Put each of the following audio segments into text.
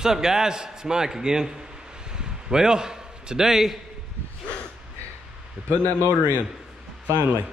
What's up, guys? It's Mike again. Well, today we're putting that motor in, finally.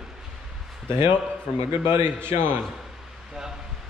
With the help from my good buddy Shaun.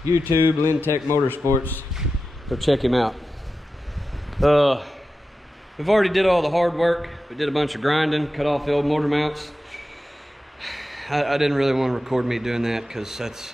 YouTube, Lintech Motorsports. Go check him out. Uh, we've already did all the hard work. We did a bunch of grinding, cut off the old motor mounts. I, I didn't really want to record me doing that because that's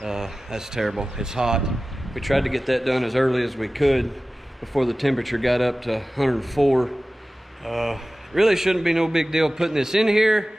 uh, that's terrible. It's hot. We tried to get that done as early as we could before the temperature got up to 104. Uh, really shouldn't be no big deal putting this in here.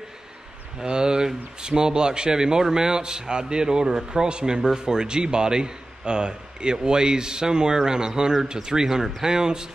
Uh, small block Chevy motor mounts. I did order a cross member for a G-body. Uh, it weighs somewhere around 100 to 300 pounds,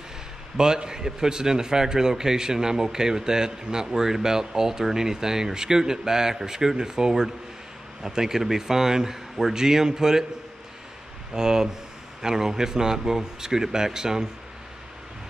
but it puts it in the factory location and I'm okay with that. I'm not worried about altering anything or scooting it back or scooting it forward. I think it'll be fine. Where GM put it, uh, I don't know. If not, we'll scoot it back some,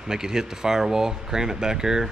make it hit the firewall, cram it back there,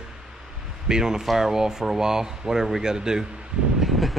beat on the firewall for a while, whatever we got to do.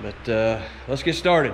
but uh, let's get started.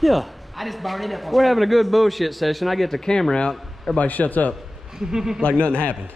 Yeah. I just burned it up. On We're having a good bullshit session. I get the camera out. Everybody shuts up. like nothing happened.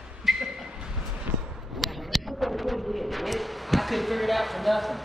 I couldn't figure it out for nothing.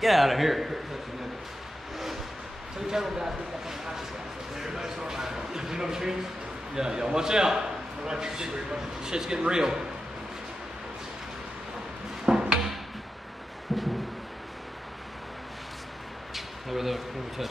Get out of here. Two turbo guys beat up on the hottest guys. Yeah, yeah. Watch out. Shit's getting real. Over there. Let me touch it.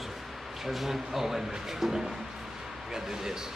There's one. Oh, wait a minute. We gotta do this.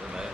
Go back.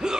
Miss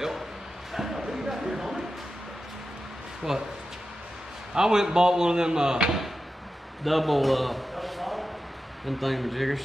Bill. What? I went and bought one of them uh, double uh, them thingamajiggers.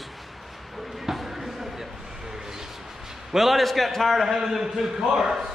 Yep. Well, I just got tired of having them two carts,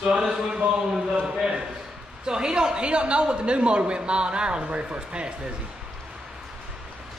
so I just went and bought one of them double cabins. So he don't he don't know what the new motor went mile an hour on the very first pass, does he?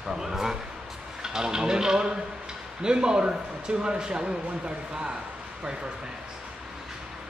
Probably not. I don't know. New that- motor, new motor, a 200 shot. We went 135 very first pass.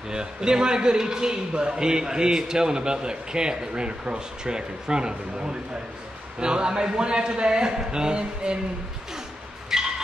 Yeah. We didn't run a good ET, but He he ain't telling about that cat that ran across the track in front of him. Though. No, I made one after that, Huh? and, and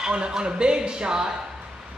on a, on a big shot,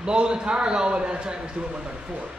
blowing the tires all the way down the track, we still went 134.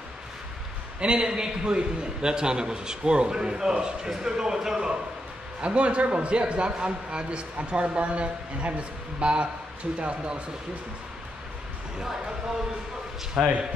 And then it get completely at the end. That time it was a squirrel that ran across the track. still going turbo. I'm going turbos, yeah, because I'm, I'm I just I'm tired of burning up and having to buy two thousand dollars set of pistons. Hey,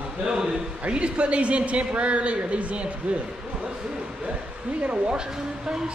I'm telling you. Are you just putting these in temporarily, or are these in for good? Oh, let's see what we got. You got a washer in them things?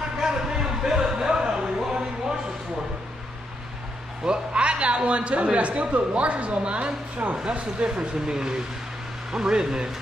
I got a damn billet belt on me. What I need washers for? Well, I got one too, I but I still put washers on mine. Shaun, that's the difference in me and you. I'm redneck.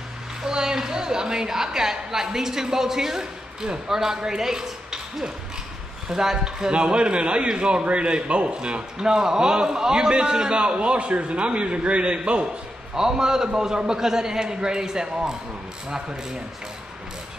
Well, I am too. I mean, I've got like these two bolts here Yeah. are not grade eights. Yeah. Cause I. Cause Now wait a minute. I use all grade eight bolts now. No, all of them. All you bitching mine- about washers, and I'm using grade eight bolts. All my other bolts are because I didn't have any grade eights that long Oh. when I put it in. So,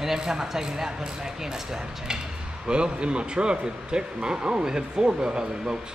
and every time I take it out and put it back in, I still have to change it. Well, in my truck, it tech, my, I only had four bell housing bolts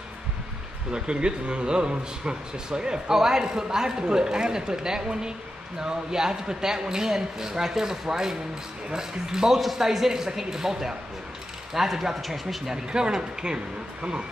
because I couldn't get to none of the other ones. it's just like yeah. Oh. I had to put. I have to put. I have to put that one in. No, yeah, I have to put that one in right there before I even. Because the bolt just stays in it because I can't get the bolt out. And I have to drop the transmission down You're covering up the camera now. Come on.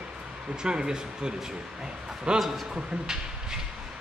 We're trying to get some footage here. Man, I forgot Huh? record.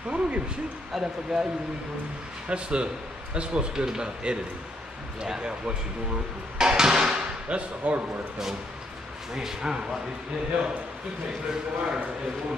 I don't give a shit. I done forgot you were recording. That's the that's what's good about editing. Yeah. Take out what you want. That's the hard work though. Man, I don't know. It, it helped. Took me three or four hours to edit one.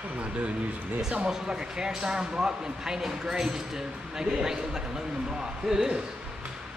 What am I doing using this? It's almost looks like a cast iron block being painted gray just to make it, make it look like aluminum block. It is.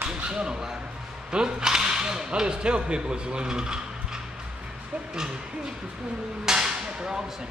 Didn't feel no lighter. Huh? Didn't feel no I just tell people it's aluminum. What the heck is going on? Yeah, they're all the same.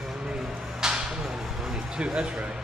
So I need, oh, I need two, that's right.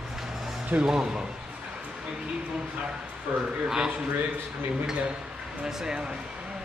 Two long ones. We keep them for irrigation ah. rigs. I mean, we got I say I like,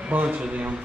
a bunch of them.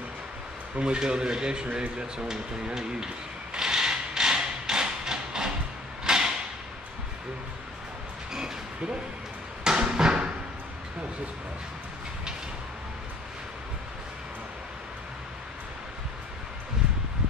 When we build irrigation rigs, that's the only thing I use. Did I? How's this pass?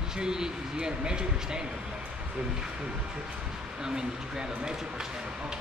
You sure you, did you got a metric or standard? I mean, did you grab a metric or standard? Oh,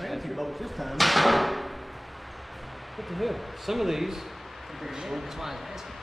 Fancy boats this time. What the hell? Some of these. That's why I was asking.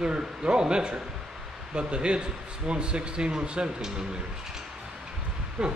they're they're all metric, but the head's 116, 117 millimeters. Huh.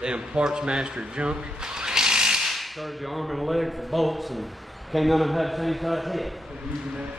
Damn parts master junk. Charge your arm and leg for bolts, and can't none of them have the same size head. They're using that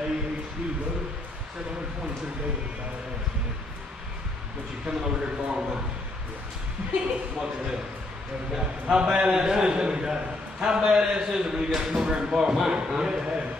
AHD, brother. Seven hundred twenty-two days, badass, man. But you're coming over here to borrow mine. What the hell? How badass is it? How badass is it when you got to come over here and borrow mine, You had to have it.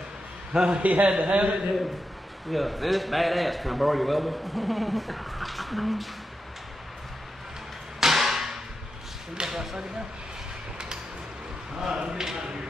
Huh? he had to have it? Yeah, man, it's badass. Can I borrow your welder? You got that second now? Ah, I'm getting out of here.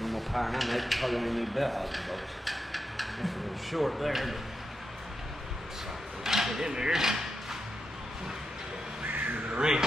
No more power than that. Probably only need bell housing bolts. That's a little short there. but Get in there. Give it a wrench.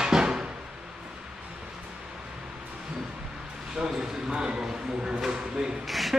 Shows us his mind going to come over here and work for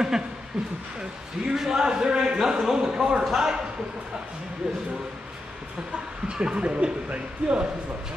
me. Do you realize there ain't nothing on the car tight? yes, sir.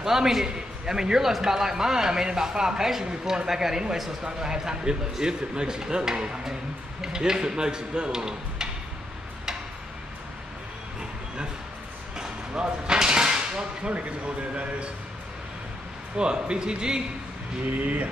Well, I mean, it, it- I mean, your luck's about like mine. I mean, in about five passes, you're gonna be pulling it back out anyway, so it's not gonna have time to get If, loose. if it makes it that long. I mean, If it makes it that long. Roger Turner, Roger Turner gets a hold of that ass. What, BTG? Yeah.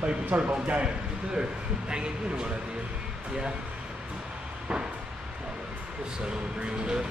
Baby turbo gang. There. Dang it, you know what I did. yeah. We'll settle agreement with it.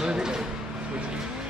Well, we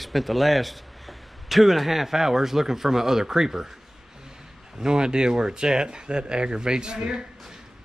spent the last two and a half hours looking for my other creeper. No idea where it's at. That aggravates Right the- here.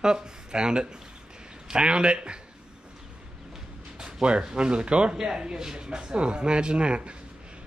Oh, found it. Found it. Where? Under the car? Yeah, you gotta get it from. Oh, imagine that.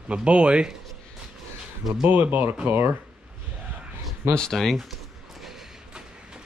My boy, my boy bought a car, Mustang,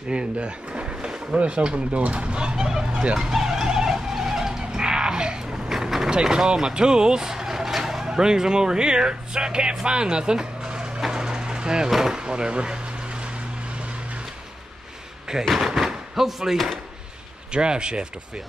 and uh, well, let's open the door. Yeah. Ah. Takes all my tools, brings them over here, so I can't find nothing. Yeah, well, whatever. Okay, hopefully, drive shaft will fit.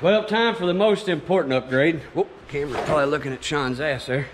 Well, time for the most important upgrade. Whoop, camera's probably looking at Shaun's ass there.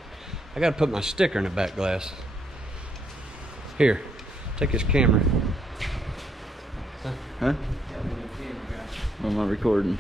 I gotta put my sticker in the back glass. Here, take his camera. Huh? Am I recording?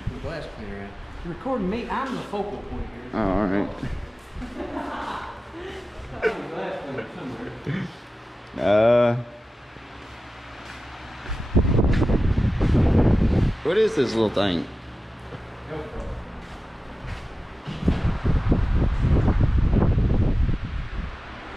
The glass cleaner out. You're recording me, I'm the focal point here. Oh, all right. The glass cleaner somewhere. Uh, what is this little thing?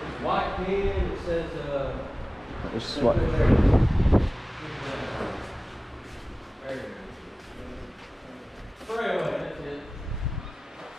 It's white pen, it says, uh, It's says what? right there. There it is. Spray away, that's it.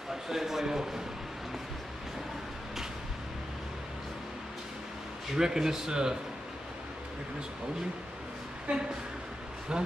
Like Safeway open. You reckon this, uh, reckon this will huh?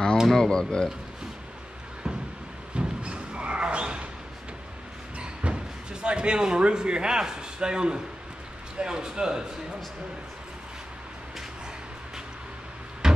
I don't know about that. It's just like being on the roof of your house, just stay on the, stay on the studs. I'm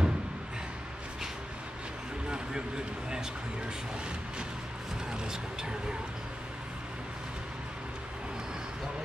not real good glass cleaner, so how this gonna turn out.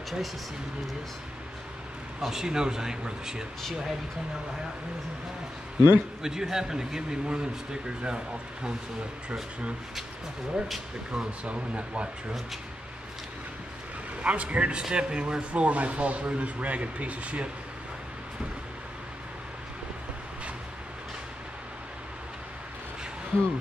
Don't Tracy see you do this. Oh, she knows I ain't worth a shit. She'll have you clean all the house, windows in the house. Hmm? Would you happen to give me one of them stickers out off the console of that truck, son? Not to work. The console in that white truck. I'm scared to step anywhere. The floor may fall through this ragged piece of shit. Yeah,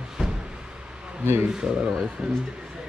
you throw that away from.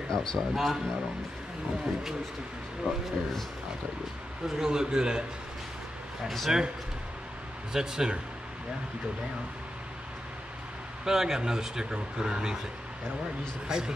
Outside, Huh? not on on concrete. Oh, here, I'll take it. Where's it gonna look good at? Right, Is that center? Yeah, if you go down. But I got another sticker we'll put underneath it. That'll work. Use the paper.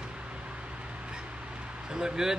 Does it look good?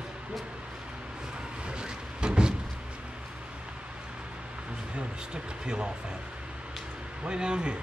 Where's the hell did the sticker peel off at? Way down here.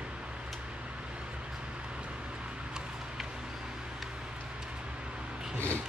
Okay.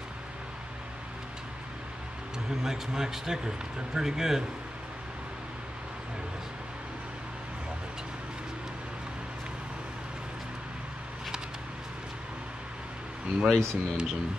Well, Who makes Mike stickers? But they're pretty good. There it is. Nailed it. Racing engine.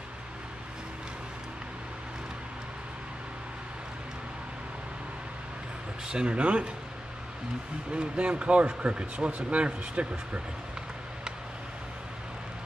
Looks centered on it. Mm-hmm. And the damn car's crooked, so what's it matter if the sticker's crooked?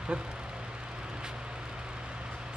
Huh?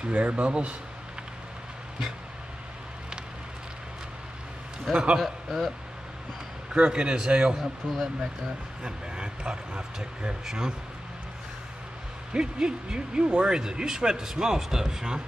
Few air bubbles. Up, up, up. Crooked as hell. I'll pull that back up. That'd be alright. Pocket knife take care of it, Shaun. You, you, you, you worried that you sweat the small stuff, Shaun.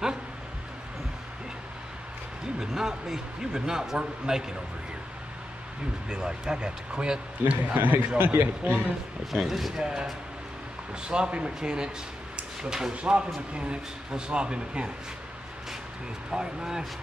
Huh? You, you would not be, you would not work, make it over here. You would be like, I got to quit. I'm gonna draw my Yeah. employment. This guy was sloppy mechanics before sloppy mechanics was sloppy mechanics. His pocket knife,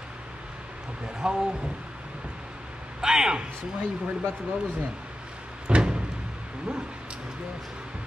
poke that hole. Bam! So why are you worried about the bubbles then? I'm not.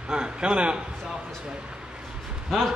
All right, coming out. It's off this way. Huh?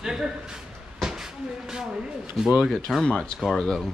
Sticker? Boy, look at Termite's car though.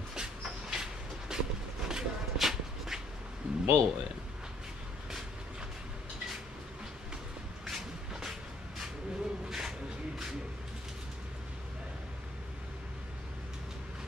Boy.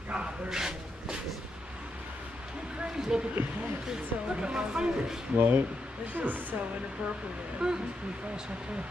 It's so, What? it's is so inappropriate. Pretty fast right there.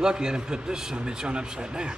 Lucky I didn't put this son of a bitch on upside down.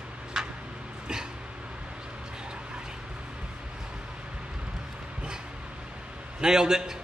Nailed it.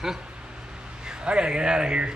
Huh? I gotta get out of here.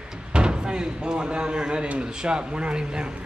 Fan's blowing down there in that end of the shop. We're not even down there.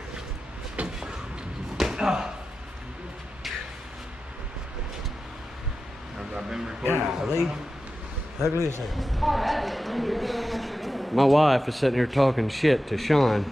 Golly. Ugly as hell. My wife is sitting here talking shit to Shaun.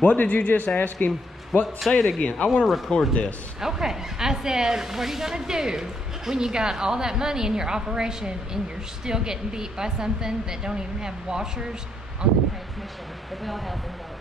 What did you just ask him? What? Say it again. I want to record this. Okay, I said, what are you gonna do when you got all that money in your operation and you're still getting beat by something that don't even have washers on the transmission, the bell housing bolts?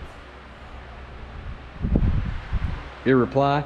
Your reply?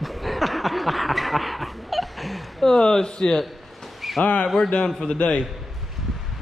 oh shit. All right, we're done for the day.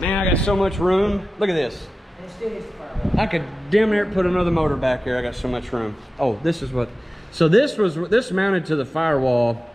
Man, I got so much room. Look at this. And it still hits the firewall. I could damn near put another motor back here. I got so much room. Oh, this is what. So this was this mounted to the firewall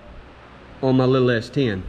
on my little S10.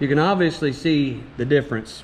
You can obviously see the difference.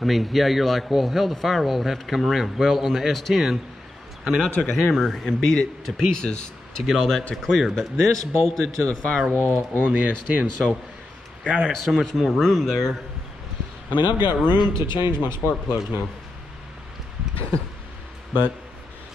I mean, yeah, you're like, well, hell, the firewall would have to come around. Well, on the S10, I mean, I took a hammer and beat it to pieces to get all that to clear. But this bolted to the firewall on the S10. So, God, I got so much more room there. I mean, I've got room to change my spark plugs now but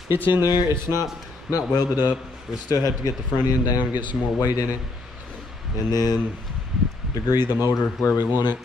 it's in there it's not not welded up we still have to get the front end down get some more weight in it and then degree the motor where we want it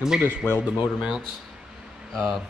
and we'll just weld the motor mounts uh,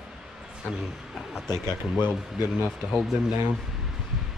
I mean I think I can weld good enough to hold them down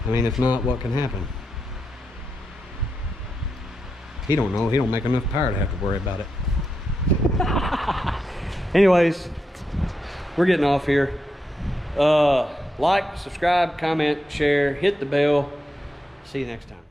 I mean if not what can happen He don't know. He don't make enough power to have to worry about it. Anyways, we're getting off here. Uh, like, subscribe, comment, share, hit the bell. See you next time.